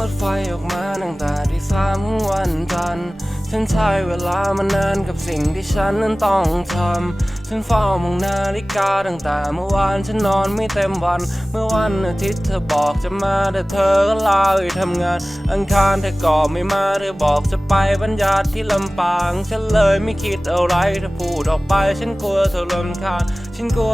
รถไฟออกมาตั้งแต่ที่สามของวันจันทร์ฉันใช้เวลามานานกับสิ่งที่ฉันนั้นต้องทำ ฉันเฝ้ามองนาฬิกาตั้งแต่เมื่อวานฉันนอนไม่เต็มวัน เมื่อวันอาทิตย์เธอบอกจะมาแต่เธอก็ลาไปทำงาน อังคารเธอก็ไม่มาเธอบอกจะไปบรรยาทที่ลำปาง ฉันเลยไม่คิดอะไรเธอพูดออกไป ฉันกลัวเธอลำคาญ ฉันกลัว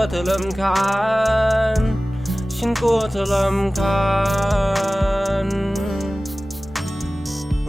เธอลำคาญ ฉันกลัวเธอลำคาญ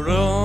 รู้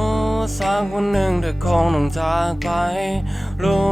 สักวันหนึ่งเธอคงต้องจากไป รู้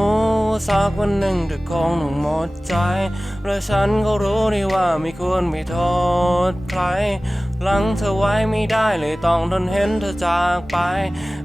สักวันหนึ่งเธอคงต้องหมดใจ และฉันก็รู้ดีว่าไม่ควรไม่โทษใครหลังเธอไว้ไม่ได้เลยต้องทนเห็นเธอจากไป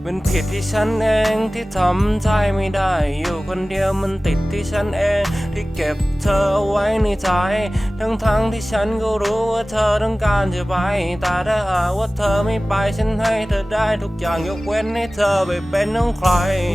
เป็นผิดที่ฉันเองที่ทำใจไม่ได้ อยู่คนเดียวมันติดที่ฉันเอง ที่เก็บเธอเอาไว้ในใจ ทั้งทั้งที่ฉันก็รู้ว่าเธอต้องการจะไปแต่ถ้าหากว่าเธอไม่ไปฉันให้เธอได้ทุกอย่างยกเว้นให้เธอไปเป็นของใคร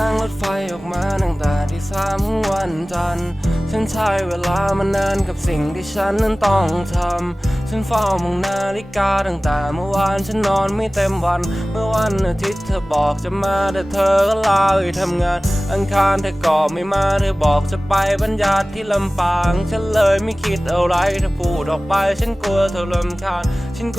นั่งรถไฟออกมาตั้งแต่ที่สามของวันจันทร์ ฉันใช้เวลามานานกับสิ่งที่ฉันนั้นต้องทำ ฉันเฝ้ามองนาฬิกาตั้งแต่เมื่อวานฉันนอนไม่เต็มวัน เมื่อวันอาทิตย์เธอบอกจะมาแต่เธอก็ลาไปทำงาน อังคารเธอก็ไม่มาเธอบอกจะไปบรรยาทที่ลำปาง ฉันเลยไม่คิดอะไรเธอพูดออกไป ฉันกลัวเธอลำคาญ ฉันก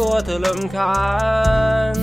ลัวเธอลำคาญ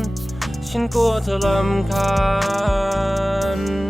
ฉันกลัวเธอลำคาญ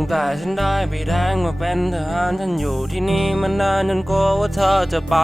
ตั้งแต่ฉันได้ไปแดงมาเป็นทหารฉันอยู่ที่นี่มานานจนกลัวว่าเธอจะไป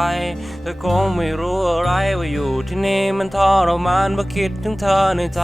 เธอคงไม่รู้อะไรว่าอยู่ที่นี่มันทรมานเพราะคิดถึงเธอในใจ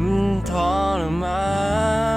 มันทรมาน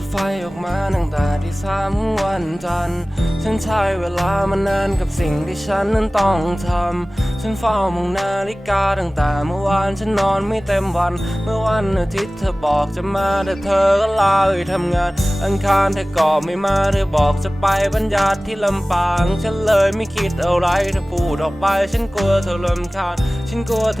ถไฟออกมาตั้งแต่ที่สามของวันจันทร์ ฉันใช้เวลามานานกับสิ่งที่ฉันนั้นต้องทำ ฉันเฝ้ามองนาฬิกาตั้งแต่เมื่อวานฉันนอนไม่เต็มวัน เมื่อวันอาทิตย์เธอบอกจะมาแต่เธอก็ลาไปทำงาน อังคารเธอก็ไม่มาเธอบอกจะไปบรรยาทที่ลำปาง ฉันเลยไม่คิดอะไรเธอพูดออกไป ฉันกลัวเธอลำคาญ ฉันกลัวเธ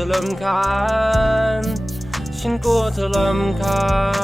อลำคาญ ฉันกลัวเธอลำคาญ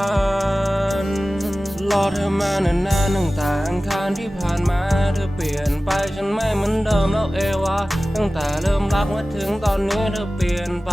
อเธอมานานๆตั้งแต่อังคารที่ผ่านมาเธอเปลี่ยนไปฉันไม่เหมือนเดิมแล้วเอวะตั้งแต่เริ่มรักมาถึงตอนนี้เธอเปลี่ยนไป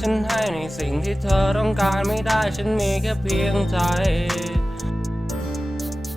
ฉันให้ในสิ่งที่เธอต้องการไม่ได้ฉันมีแค่เพียงใจ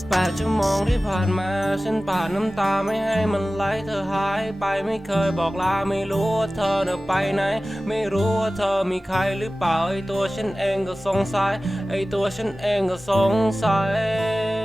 แปดชั่วโมงที่ผ่านมา ฉันปาดน้ำตาไม่ให้มันไหลเธอหายไปไม่เคยบอกลาไม่รู้ว่าเธอเน่ะไปไหน ไม่รู้ว่าเธอมีใครหรือเปล่าไอตัวฉันเองก็สงสัยไอตัวฉันเองก็สงสัย